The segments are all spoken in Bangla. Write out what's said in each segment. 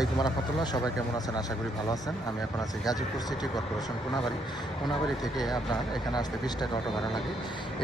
আসসালামাইকুম রহমতুল্লাহ, সবাই কেমন আছেন? আশা করি ভালো আছেন। আমি এখন আছি গাজীপুর সিটি কর্পোরেশন কোনাবাড়ি কোনাবাড়ি থেকে আপনার এখানে আসতে বিশ টাকা অটো ভাড়া লাগে।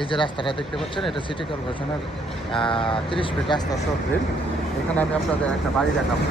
এই যে রাস্তাটা দেখতে পাচ্ছেন, এটা সিটি কর্পোরেশনের তিরিশ ফিট রাস্তা সরফিল এখানে আমি আপনাদের একটা বাড়ি দেখাবো।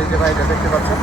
এই যে বাড়িটা দেখতে পাচ্ছেন,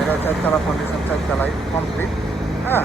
এটা চারতলা ফাউন্ডেশন চারতলায় কমপ্লিট হ্যাঁ?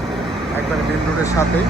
একবারে মেন রোডের সাথেই।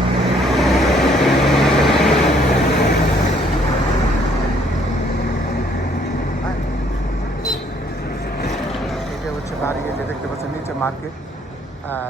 হচ্ছে বাড়ি এই যে দেখতে পাচ্ছেন নিচে মার্কেট।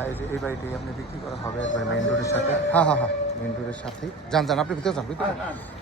এই যে এই বাড়িটি আপনি বিক্রি করা হবে একবার মেইন রোডের সাথে। হ্যাঁ হ্যাঁ হ্যাঁ। মেইন রোডের সাথেই যান যান আপনি ভিতরে যান ভিতরে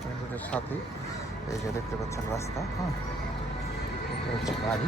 মেন রোডের সাথেই এই যে দেখতে পাচ্ছেন রাস্তা। হ্যাঁ। এটা হচ্ছে বাড়ি।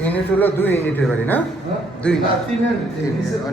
ইউনিট হলো দুই ইউনিটের বাড়ি না? দুই তিন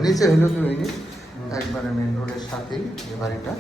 নিচে। হলো দুই ইউনিট একবারে মেইন রোডের সাথেই এই বাড়িটা।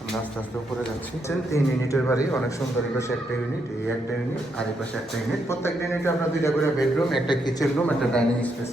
আমরা আস্তে আস্তে উপরে যাচ্ছি। তিন ইউনিটের বাড়ি অনেক সুন্দর এই পাশে একটা ইউনিট এই একটা ইউনিট আর এই পাশে একটা ইউনিট। প্রত্যেকটা ইউনিটে আপনার দুইটা করে বেডরুম একটা কিচেন রুম একটা ডাইনিং স্পেস।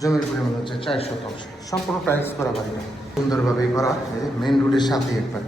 জমির পরিমাণ হচ্ছে চার শতাংশ। সম্পূর্ণ প্রাইস করা বাড়িটা সুন্দরভাবে করা মেইন রোডের সাথেই একবার।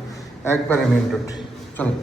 একবারে মেইন রোড চলো।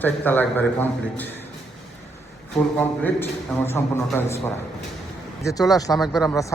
চারতলা একবারে কমপ্লিট ফুল কমপ্লিট এবং সম্পূর্ণ টাইলস করা। যে চলে আসলাম একবার আমরা আহ,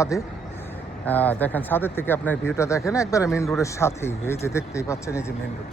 দেখেন, ছাদের থেকে আপনার ভিউটা দেখেন, একবারে মেন রোডের সাথেই। এই যে দেখতেই পাচ্ছেন, এই যে মেন রোড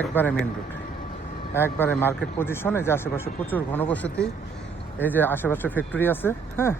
একবারে মেন রোড একবারে মার্কেট পজিশন যে আশেপাশে প্রচুর ঘনবসতি। এই যে আশেপাশে ফ্যাক্টরি আছে হ্যাঁ?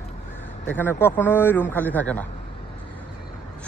এখানে কখনোই রুম খালি থাকে না।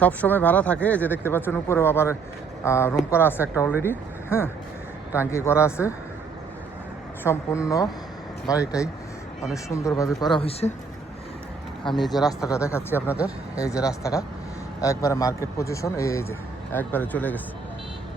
সব সময় ভাড়া থাকে, এই যে দেখতে পাচ্ছেন, উপরেও আবার রুম করা আছে একটা অলরেডি হ্যাঁ? টাঙ্কি করা আছে। সম্পূর্ণ বাড়িটাই অনেক সুন্দরভাবে করা হয়েছে। আমি এই যে রাস্তাটা দেখাচ্ছি আপনাদের, এই যে রাস্তাটা, একবারে মার্কেট পজিশন এই যে, একবারে চলে গেছে।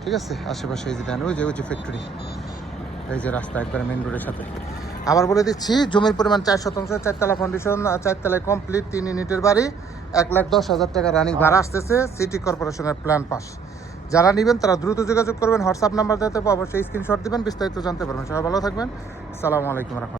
ঠিক আছে? আশেপাশে এই যে দেন, ওই যে ওই যে ফ্যাক্টরি এই যে রাস্তা একবারে মেন রোডের সাথে। আবার বলে দিচ্ছি, জমির পরিমাণ চার শতাংশ, চারতলা ফাউন্ডেশন চারতলায় কমপ্লিট তিন ইউনিটের বাড়ি, এক লাখ দশ হাজার টাকা রানিং ভাড়া আসতেছে সিটি কর্পোরেশনের প্ল্যান পাস যারা নেবেন, তারা দ্রুত যোগাযোগ করবেন হোয়াটসঅ্যাপ নাম্বার দিতে অবশ্যই স্ক্রিনশট দিবেন, বিস্তারিত জানতে পারবেন। সবাই ভালো থাকবেন। সালামু আলাইকুম রহমতুল্লাহ।